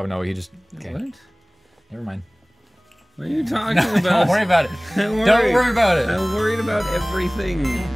Oh no, he just. Okay. What? Never mind. What are you talking No, about? don't worry about it. I'm Don't worry about it. I'm worried about everything.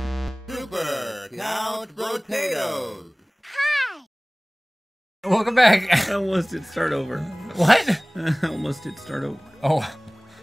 Super Couch Brotatoes. Hi. Welcome back. I almost did start over. what? I almost did start over. Oh,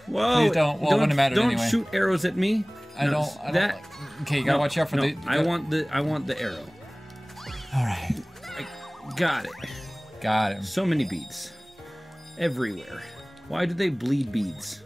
Whoa! Please don't. Well, it wouldn't have mattered don't anyway. shoot arrows at me. I No, don't. I don't that. like- okay, you gotta no, watch out for no, the. I want the. I want the arrow. All right. I Got it. Got him. So many beads, everywhere. Why do they bleed beads?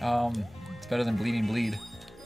Um, it's better than bleeding bleed.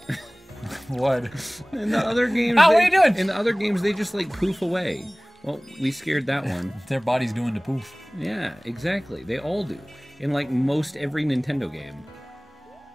what? In the other games, Ah, what they- are you doing? In the other games, they just like poof away. Well, we scared that one. Their body's doing the poof. Yeah, exactly. They all do. In like most every Nintendo game.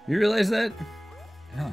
You realize that? Huh.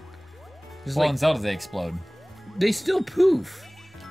Just Well, like in Zelda they explode they still poof.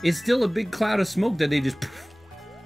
It's still a big cloud of smoke that they just poof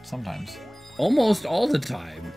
sometimes. Almost all the time.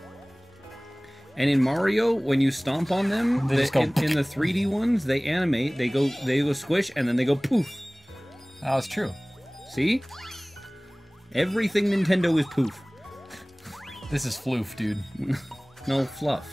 And in Mario, when you stomp on them, They the- just go in, in the 3D ones, they animate. They go, they go squish, and then they go poof. Oh, it's true. See? Everything Nintendo is poof. This is floof, dude. No fluff.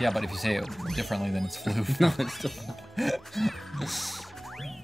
Yeah, but if you say it differently, then it's floof. No, it's still.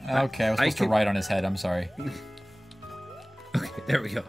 Okay, I was I supposed to can- write on his head. I'm sorry. Okay, there we go.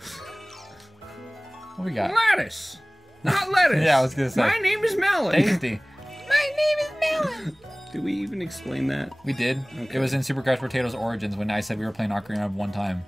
What we got? Lettuce, not lettuce. Yeah, I was gonna say. My name is Melon. Tasty. My name is Melon. Do we even explain that? We did. Okay. It was in Super Couch Brotatoes Origins when I said we were playing Ocarina of one time.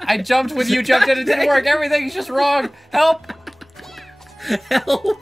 I jumped when you jumped and it didn't work. Everything's just wrong. Help! Help!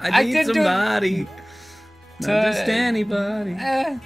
I I need did do it. somebody. To- Not just anybody. Eh.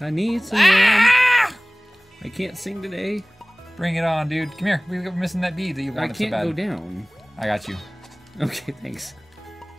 I need someone. Ah! I can't sing today. Bring it on, dude. Come here. We were missing that bead that you wanted so can't bad. go down. I got you. Okay, thanks.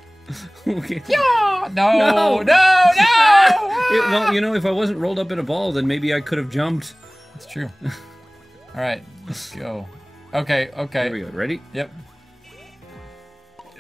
okay. Yeah! No! No. No! No! It, well, you know, if I wasn't rolled up in a ball, then maybe I could have jumped. That's true. All right, let's go. Okay, okay. There we go. Ready? Yep.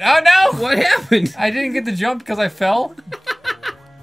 Oh no! What happened? I didn't get the jump because I fell.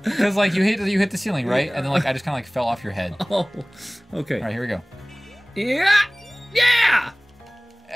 Because like you hit you hit the ceiling right, and then like I just kind of like fell off your head. Oh, okay. right, here we go. Yeah! Yeah!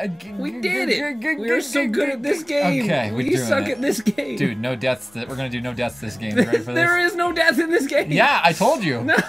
Uh, We did it! g- We are so good at this game! Okay, we're we doing suck it. at this game! Dude, no deaths. That we're gonna do no deaths this game. Ready for this? there is no death in this game! Yeah, I told you. No.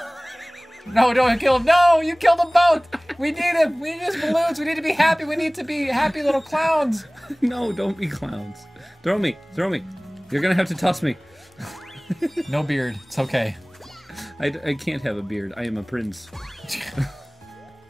No, don't kill him. No, you killed them both. We need him. We need his balloons. We need to be happy. We need to be happy little clowns. No, don't be clowns. Throw me. Throw me. You're gonna have to toss me. No beard. It's okay. I, I can't have a beard. I am a prince.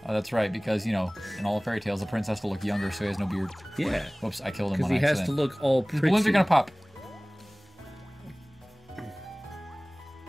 Oh, that's right, because, you know, in all the fairy tales, the prince has to look younger, so he has no beard. Yeah. Whoops, I killed him Because he has to look all pretty. balloons are gonna pop.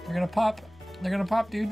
They're gonna pop. They're gonna pop, dude.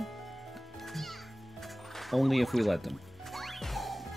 Only if we let them.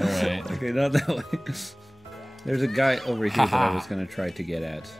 Alright. Okay, not that way. There's a guy over here that I was gonna try to get at.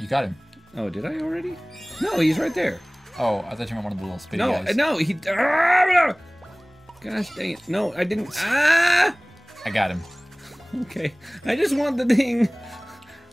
You got him. Oh, did I already? No, he's right there. Oh, I thought you meant one of the little spitty No, guys. no, he. Ah, Gosh dang it! No, I didn't. Ah. I got him. Okay, I just want the thing.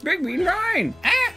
Big bean rhine. Ah!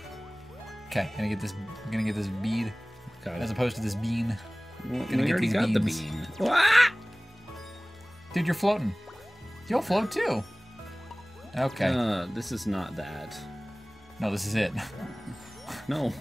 Okay, gonna get this. Gonna get this bead Got as opposed to this bean. Well, gonna get these got the bean. Ah! Dude, you're floating. You'll float too. Okay. Uh, this is not that. no, this is it. No,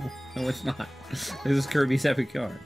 no, it's not. This is Kirby's Epic Yarn.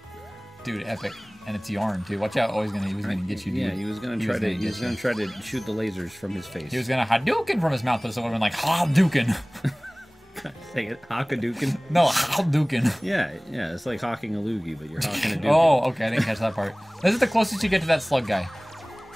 Dude, epic. And it's yarn too. Watch out. Oh, he's gonna. He was gonna get you, dude. Yeah, he was gonna He try was to. gonna he was gonna you. try to shoot the lasers from his face. He was gonna Hadouken from his mouth, but so would have been like Hadouken. Say it, Hakaduken. no, Hadouken. Yeah, yeah, it's like hawking a loogie, but you're hawking a duke. Oh, okay. I didn't catch that part. This is the closest you get to that slug guy.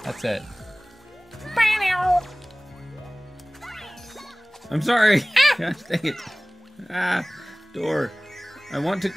That's it. I'm sorry. Gosh dang it. Ah, door. I want to.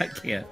I can't.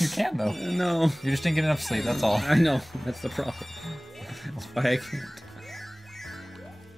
You can though. No, You just didn't get enough sleep. That's all. I know. That's the problem. That's why I can't.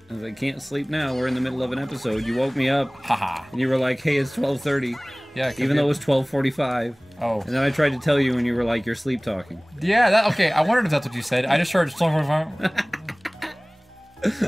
As I can't sleep now. We're in the middle of an episode. You woke me up, Haha. and you were like, "Hey, it's 12:30," Yeah. even though it was 12:45. Oh. And then I tried to tell you, and you were like, "You're sleep talking." Yeah. That. Okay. I wondered if that's what you said. I just heard. like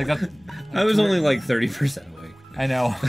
that. I was only like 30% awake. I know.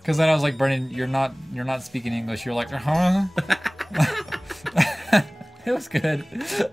Because then I was like, Brennan, you're not. You're not speaking English. You're like, huh. it was good. It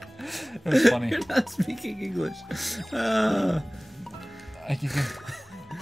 was funny. You're not speaking English. Uh,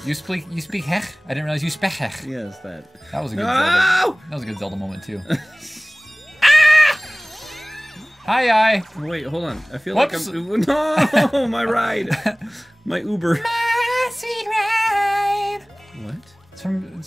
you, speak you speak Hech? I didn't realize you speak Hech. yes, that. That was a good No! Zelda. That was a good Zelda moment too. ah! Hi, hi. Wait, hold on. I feel Whoops. like I'm. No, my ride. My Uber.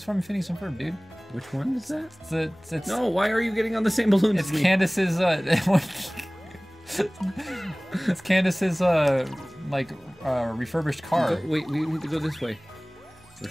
From Phineas and Ferb, dude. Which one is that? It's it's, it's No, why are you getting on the same balloon It's? Candace's uh It's Candace's uh like uh refurbished car. Go- wait, we need to go this way.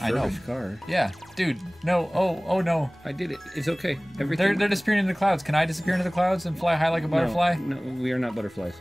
I know. Refurbished car. Yeah, dude. No. Oh, oh no. I did it. It's okay. Everything. They're they're disappearing into the clouds. Can I disappear into the clouds and fly high like a No, butterfly? No, we are not butterflies.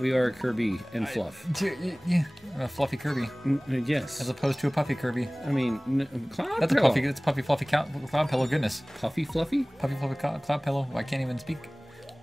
We are Kirby and Fluff. Yeah, yeah. A fluffy Kirby, N- n- yes. as opposed to a puffy Kirby. I mean, n- uh, cloud That's a puffy. That's a puffy fluffy cloud, cloud pillow. Goodness, Puffy fluffy? puffy fluffy cloud, cloud pillow. I can't even speak.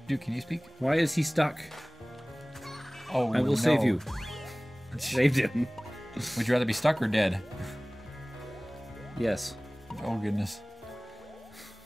Dude, can you speak? Why is he stuck? Oh, I will save no. you. Saved him. Would you rather be stuck or dead? Yes. Oh goodness.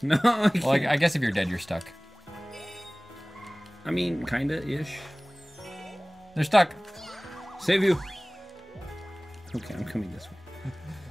No, I, Well, I. I guess if you're dead, you're stuck. I mean, kinda ish. They're stuck. Save you. Okay, I'm coming this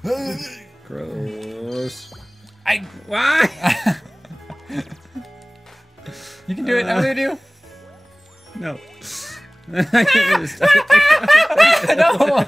way. Gross. I. Why? You can do it. I'm gonna do. no. I can't resist. No.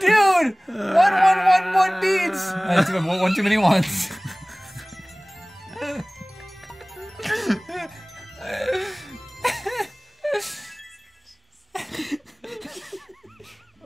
Dude, one, one, one, one beats. That's one, one too many ones.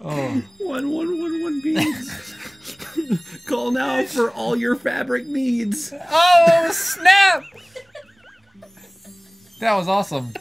Oh, One one one one beads. Call now for all your fabric needs. oh, snap! That was awesome.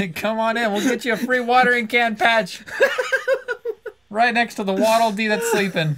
Come on in, we'll get you a free watering can patch. Right next to the Waddle Dee that's sleeping.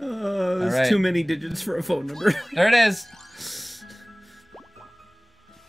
Uh, there's right. too many digits for a phone number. There it is.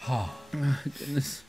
oh, goodness.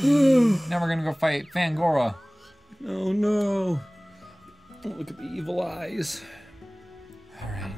Now we're gonna go fight Fangora. Oh no. Don't look at the evil eyes. Alright.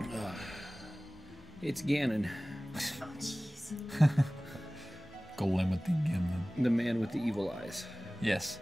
It's Ganon, Golem with the Gimlin. the man with the evil eyes. Yes.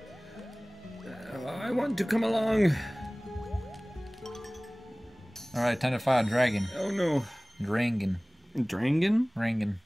Uh, I want to come along. Alright, time to fight a dragon. Oh no. Drangan. Drangan? Rangan.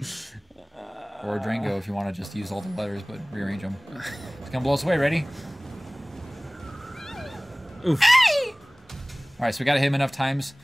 or Drango if you want to just use all the letters but rearrange them. It's gonna blow us away, ready? Oof. Alright, so we gotta hit him enough times.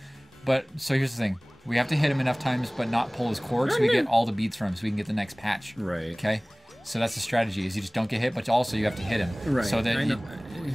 But, so here's the thing. We have to hit him enough times but not pull his cord so we get all the beats from him so we can get the next patch. Right. Okay? So that's the strategy, is you just don't get hit, but also you have to hit him. Right. So that I you, know.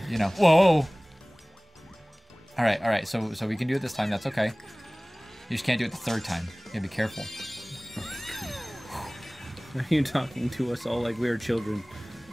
you know. Whoa! Alright, alright, so so we can do it this time, that's okay. You just can't do it the third time. You gotta be careful. Are you talking to us all like we're children?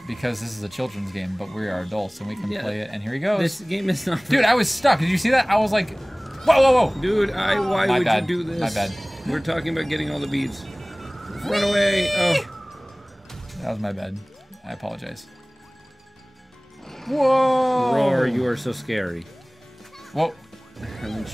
Because this is a children's game, but we are adults and we can Yeah. play it. And here he goes. This game is not. Dude, I was stuck. Did you see that? I was like, whoa, whoa, whoa. Dude, I. Why My would bad. you do this? My bad. We're talking about getting all the beads. Run away! Oh, That was my bad. I apologize. Whoa. roar! You are so scary. Whoa.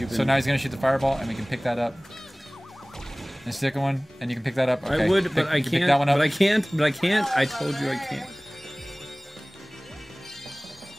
So now he's gonna shoot the fireball, and we can pick that up. The second one, and you can pick that up. Okay. I would, pick, but I can't. That one up. But I can't. But I can't. I told you I can't.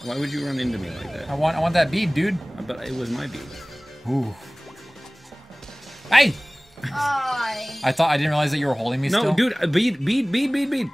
Why would you run into me like that? I want. I want that bead, dude. But it was my bead. Ooh. Hey. I, I thought I didn't realize that you were holding me. No, still. dude. Uh, bead. Bead. Bead. Bead. Bead.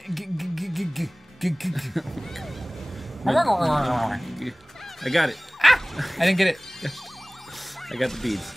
I got it. Ah! I didn't get it. I got the beads.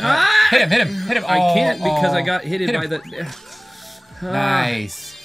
Ah! Hit him! Hit him! Hit him! I Oh, can't because I oh. got hit, Hit by the. Nice.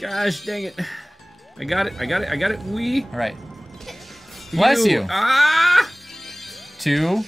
Gosh dang it! I got it! I got it! I got it! We. All right. Bless you. Ah! Two.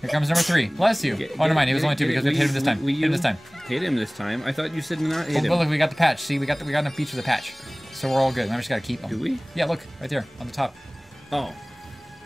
Here comes number three. Bless you. Get- oh, never mind. He was only two it. because we hit him this time. we- hit him this time. Hit him this time. I thought you said not hit Oh, him. but look, we got the patch. See, we got the, we got enough beats for the patch. So we're all good. Now we just gotta keep them. Do we? Yeah, look right there on the top. Oh.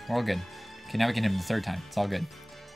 We're all good. Okay, now we can hit him the third time. It's all good.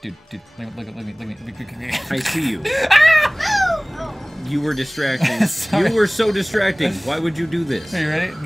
Dude, dude, look, look, look, look, look, look, look, look, look. I see you. Oh, You were distracting. You were so distracting. Why would you do this? Are you ready?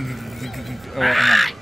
Oh, hang on.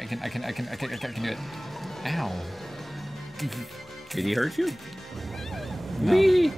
I can. can, I can, I can, I can, I can, do it. Ow. Did he hurt you? No. Wee.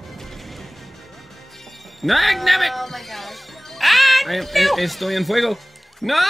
No, damn it! Oh my gosh. Ah! I am, e- estoy en fuego. No!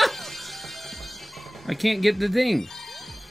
I can't get the thing.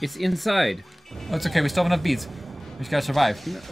It's inside. Oh, it's okay. We still have enough beads. We just gotta survive. We just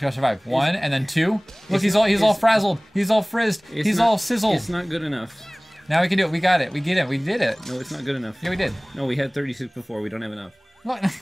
gotta survive. One and then two. Look, he's all he's all frazzled. He's all frizzed. He's not- all sizzled. It's not good enough. Now we can do it. We got it. We get it. We did it. No, it's not good enough. Yeah, we did. No, we had 36 before. We don't have enough. What?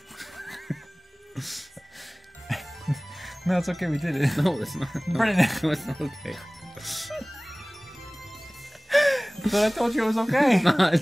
no, it's okay. We did it. No, it's not. No, Brennan. no it's not okay. But I told you it was okay. Not.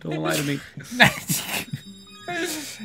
don't lie to me.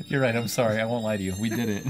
You're right. I'm sorry. I won't lie to you. We did it.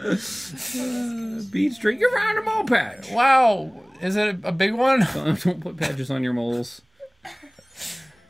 Beats drink your a mole patch. Wow. Is it a big one? Don't put patches on your moles.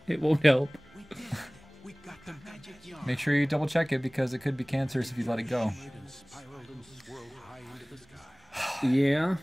It won't help. We got the magic yarn. Make sure you double check it because it could be cancerous if you let it go. and spiraled and swirled high into the sky. Yeah.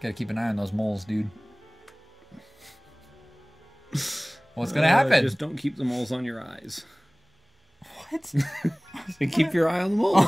Gotta keep an eye on those moles, dude. What's gonna Uh, happen? Just don't keep the moles on your eyes. What? And keep your eye on the mole. The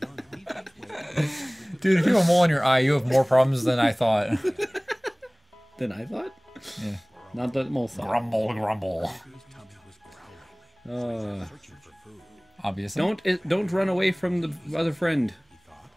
yarn weaves its way Dude, if you have a mole in your eye, you have more problems than I thought. than I thought. Yeah. Not that mole thought. Grumble, grumble. His tummy was growling, Uh, searching for food. Obviously. don't don't run away from the other friend. He thought.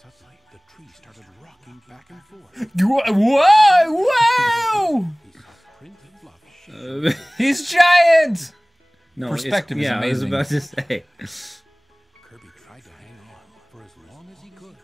Suddenly, the tree started rocking back and forth. You- Whoa! Whoa! Uh, He's giant! no, it's- Perspective is yeah, amazing. I was about to say. Kirby tried to hang on for as long as he could.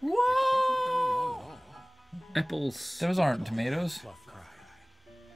Whoa! Apples. Those aren't tomatoes.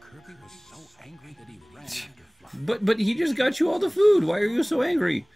Kirby was so angry that he ran after Fluff. But but he just got you all the food. Why are you so angry? He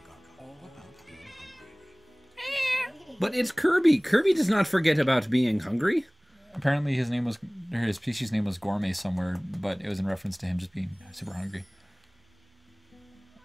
forgot all about being hungry. But it's Kirby. Kirby does not forget about being hungry. Apparently his name was, or his species name was Gourmet somewhere, but it was in reference to him just being super hungry.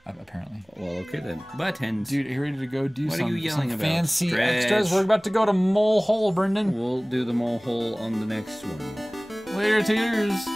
Apparently. Well, okay then. Buttons. Dude, are you ready to go do What are some, you yelling some about? fancy Stretch. extras? We're about to go to Mole Hole, Brendan. We'll do the mole hole on the next one. Later, taters.